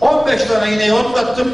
15 tane ineği otlattım.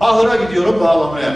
Ahıra gidiyorum bağlamaya.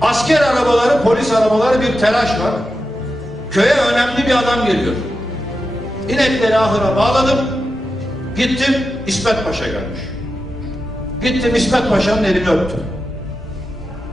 Asker arabaları, polis arabaları bir telaş var. Köye önemli bir adam geliyor. İnekleri ahıra bağladım. Gittim İsmet Paşa gelmiş. Gittim İsmet Paşa'nın elini öptüm.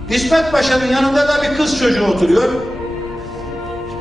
İsmet Paşa'nın yanında da bir kız çocuğu oturuyor.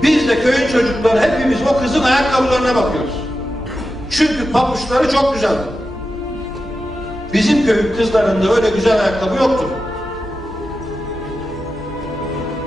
Biz de köyün çocukları hepimiz o kızın ayakkabılarına bakıyoruz. Çünkü pabuçları çok güzeldi. Bizim köyün kızlarında öyle güzel ayakkabı yoktu.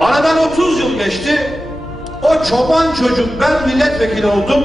Aradan 30 yıl geçti. O çoban çocuk ben milletvekili oldum.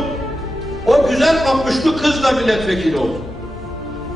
O güzel pabuçlu kız da milletvekili oldu.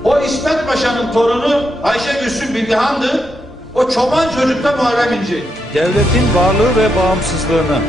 O İsmet Paşa'nın torunu Ayşe Gülsüm Bilgehan'dı. O çoban çocuk da Muharrem İnce. devletin varlığı ve bağımsızlığını,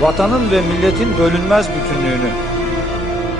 vatanın ve milletin bölünmez bütünlüğünü,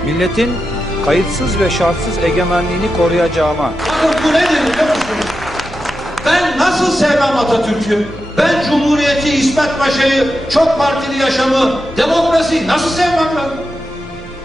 milletin kayıtsız ve şartsız egemenliğini koruyacağıma, Bakın bu nedir biliyor musunuz? Ben nasıl sevmem Atatürk'ü? Ben Cumhuriyeti, İsmet Paşa'yı, çok partili yaşamı, demokrasiyi nasıl sevmem ben?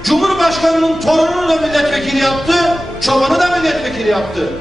Cumhurbaşkanının torununu da milletvekili yaptı, çobanı da milletvekili yaptı.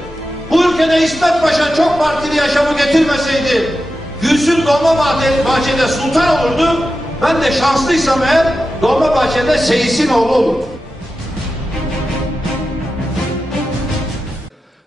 Bu ülkede İsmet Paşa çok partili yaşamı getirmeseydi, Gülsün Dolmabahçe- Bahçe'de sultan olurdu. Ben de şanslıysam eğer Dolmabahçe'de Seyis'in oğlu olurdum.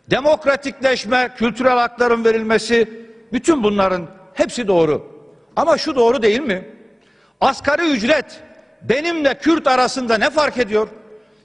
Demokratikleşme, kültürel hakların verilmesi, bütün bunların hepsi doğru. Ama şu doğru değil mi? Asgari ücret benimle Kürt arasında ne fark ediyor?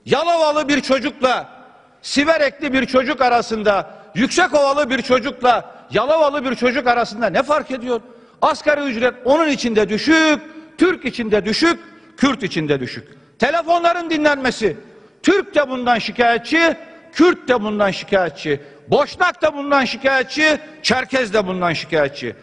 Yalovalı bir çocukla Siverekli bir çocuk arasında, Yüksekovalı bir çocukla Yalovalı bir çocuk arasında ne fark ediyor? Asgari ücret onun içinde düşük, Türk içinde düşük, Kürt içinde düşük. Telefonların dinlenmesi, Türk de bundan şikayetçi, Kürt de bundan şikayetçi, Boşnak da bundan şikayetçi, Çerkez de bundan şikayetçi.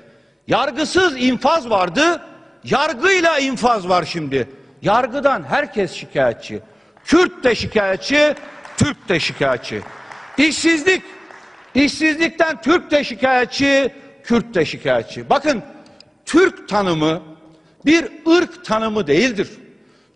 Yargısız infaz vardı, yargıyla infaz var şimdi. Yargıdan herkes şikayetçi. Kürt de şikayetçi, Türk de şikayetçi. İşsizlik, işsizlikten Türk de şikayetçi, Kürt de şikayetçi. Bakın Türk tanımı bir ırk tanımı değildir.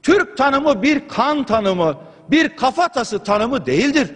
Türk tanımı bir kan tanımı, bir kafatası tanımı değildir.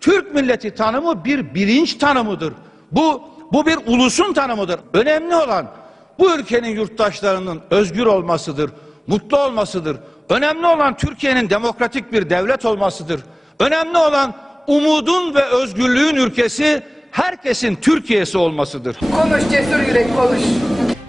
Türk milleti tanımı bir bilinç tanımıdır. Bu bu bir ulusun tanımıdır. Önemli olan bu ülkenin yurttaşlarının özgür olmasıdır, mutlu olmasıdır. Önemli olan Türkiye'nin demokratik bir devlet olmasıdır. Önemli olan umudun ve özgürlüğün ülkesi herkesin Türkiye'si olmasıdır. Konuş cesur yürek konuş.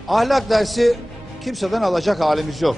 Ahlak dersi kimseden alacak halimiz yok.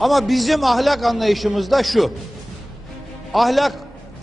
Ama bizim ahlak anlayışımız da şu. Ahlak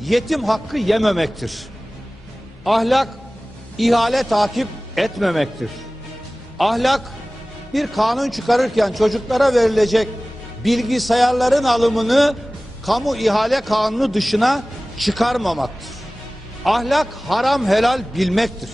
yetim hakkı yememektir. Ahlak ihale takip etmemektir. Ahlak bir kanun çıkarırken çocuklara verilecek bilgisayarların alımını kamu ihale kanunu dışına çıkarmamaktır. Ahlak haram helal bilmektir.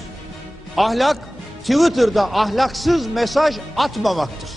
Ahlak Twitter'da ahlaksız mesaj atmamaktır.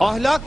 Ahlak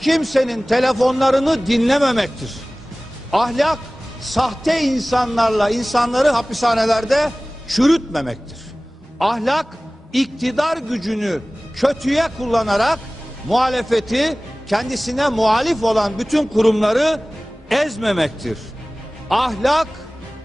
kimsenin telefonlarını dinlememektir. Ahlak sahte insanlarla insanları hapishanelerde çürütmemektir. Ahlak iktidar gücünü kötüye kullanarak muhalefeti kendisine muhalif olan bütün kurumları ezmemektir. Ahlak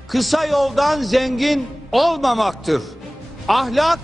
kısa yoldan zengin olmamaktır. Ahlak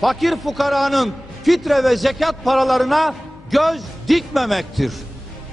fakir fukaranın fitre ve zekat paralarına göz dikmemektir.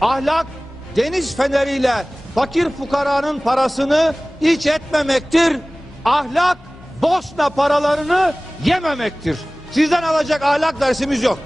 Ahlak deniz feneriyle fakir fukaranın parasını iç etmemektir. Ahlak Bosna paralarını yememektir. Sizden alacak ahlak dersimiz yok.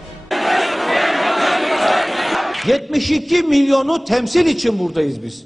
72 milyonu temsil için buradayız biz.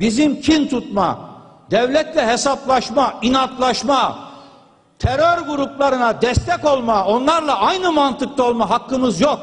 Bizim kin tutma, devletle hesaplaşma, inatlaşma, terör gruplarına destek olma, onlarla aynı mantıkta olma hakkımız yok.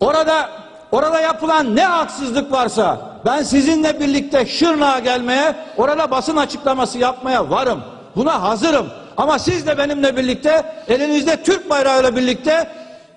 Orada orada yapılan ne haksızlık varsa ben sizinle birlikte Şırnak'a gelmeye, orada basın açıklaması yapmaya varım. Buna hazırım. Ama siz de benimle birlikte elinizde Türk bayrağıyla birlikte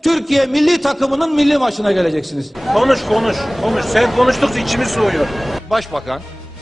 Türkiye milli takımının milli maçına geleceksiniz. Konuş konuş konuş. Sen konuştukça içimiz soğuyor. Başbakan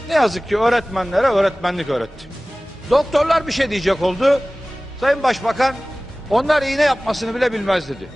ne yazık ki öğretmenlere öğretmenlik öğretti. Doktorlar bir şey diyecek oldu. Sayın Başbakan onlar iğne yapmasını bile bilmez dedi.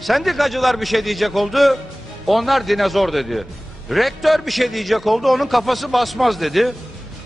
Sendikacılar bir şey diyecek oldu. Onlar dinozor dedi. Rektör bir şey diyecek oldu. Onun kafası basmaz dedi.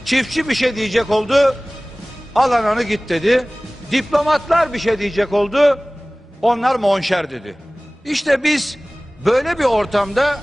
Çiftçi bir şey diyecek oldu. Alananı git dedi. Diplomatlar bir şey diyecek oldu. Onlar monşer dedi. İşte biz böyle bir ortamda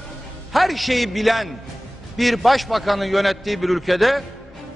her şeyi bilen bir başbakanın yönettiği bir ülkede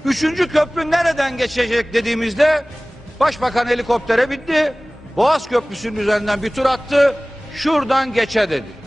üçüncü köprü nereden geçecek dediğimizde başbakan helikoptere bindi. Boğaz Köprüsü'nün üzerinden bir tur attı. Şuradan geçe dedi.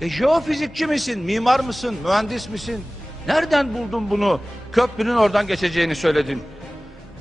E jeofizikçi misin, mimar mısın, mühendis misin? Nereden buldun bunu? Köprünün oradan geçeceğini söyledin.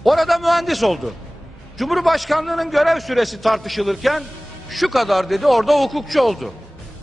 Orada mühendis oldu. Cumhurbaşkanlığının görev süresi tartışılırken şu kadar dedi orada hukukçu oldu.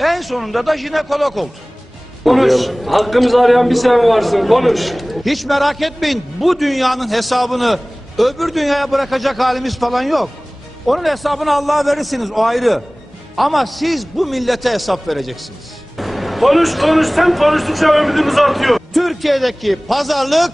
En sonunda da jinekolog oldu. Konuş. Hakkımızı arayan bir sen varsın. Konuş. Hiç merak etmeyin bu dünyanın hesabını öbür dünyaya bırakacak halimiz falan yok. Onun hesabını Allah'a verirsiniz o ayrı. Ama siz bu millete hesap vereceksiniz. Konuş konuş. Sen konuştukça ümidimiz artıyor. Türkiye'deki pazarlık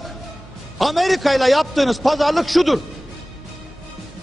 Amerika ile yaptığınız pazarlık şudur.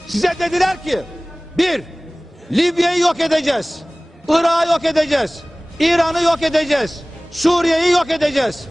Size dediler ki bir Libya'yı yok edeceğiz. Irak'ı yok edeceğiz. İran'ı yok edeceğiz. Suriye'yi yok edeceğiz.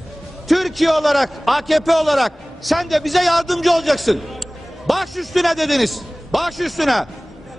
Türkiye olarak, AKP olarak sen de bize yardımcı olacaksın. Baş üstüne dediniz. Baş üstüne.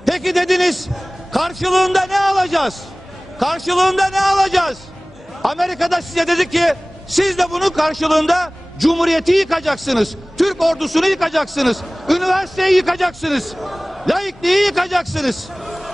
Peki dediniz karşılığında ne alacağız? Karşılığında ne alacağız? Amerika'da size dedi ki siz de bunun karşılığında Cumhuriyeti yıkacaksınız. Türk ordusunu yıkacaksınız. Üniversiteyi yıkacaksınız. Laikliği yıkacaksınız.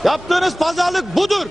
Yaptığınız pazarlık budur.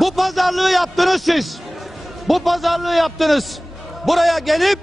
Bu pazarlığı yaptınız siz. Bu pazarlığı yaptınız. Buraya gelip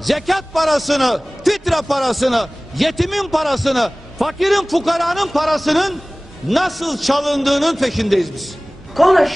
zekat parasını, fitre parasını, yetimin parasını, fakirin fukaranın parasının nasıl çalındığının peşindeyiz biz. Konuş.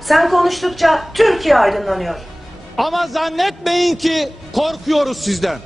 Sen konuştukça Türkiye aydınlanıyor. Ama zannetmeyin ki korkuyoruz sizden.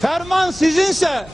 Ferman sizinse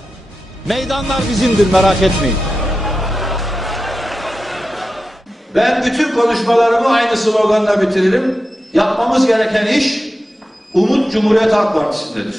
meydanlar bizimdir merak etmeyin. Ben bütün konuşmalarımı aynı sloganla bitiririm. Yapmamız gereken iş Umut Cumhuriyet Halk Partisi'ndedir.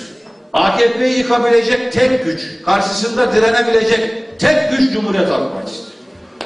AKP'yi yıkabilecek tek güç, karşısında direnebilecek tek güç Cumhuriyet Halk Partisi'dir.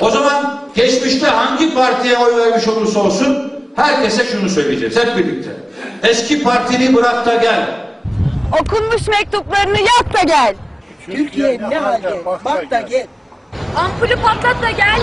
O zaman geçmişte hangi partiye oy vermiş olursa olsun herkese şunu söyleyeceğiz hep birlikte. Eski partini bırak da gel. Okunmuş mektuplarını yak da gel. Türkiye ne halde? Bak da gel. Ampulü patlat da gel.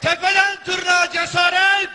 Tepeden tırnağa cesaret,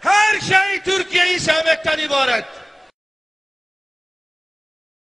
her şey Türkiye'yi sevmekten ibaret.